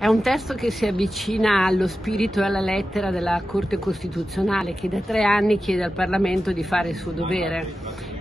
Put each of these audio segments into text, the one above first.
È un testo che si avvicina allo spirito e alla lettera della Corte Costituzionale che da tre anni chiede al Parlamento di fare il suo dovere.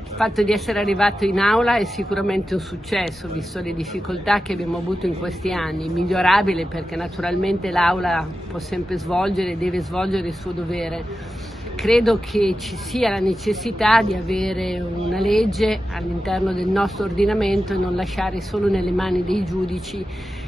Il fatto di essere arrivato in aula è sicuramente un successo, visto le difficoltà che abbiamo avuto in questi anni, migliorabile perché naturalmente l'aula può sempre svolgere e deve svolgere il suo dovere. Credo che ci sia la necessità di avere una legge all'interno del nostro ordinamento e non lasciare solo nelle mani dei giudici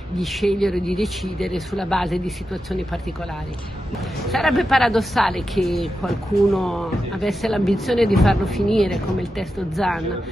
di scegliere o di decidere sulla base di situazioni particolari. Sarebbe paradossale che qualcuno avesse l'ambizione di farlo finire come il testo Zan.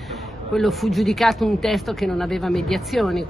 Quello fu giudicato un testo che non aveva mediazioni,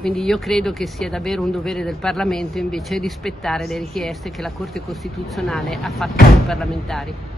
quindi io credo che sia davvero un dovere del Parlamento invece rispettare le richieste che la Corte Costituzionale ha fatto ai parlamentari.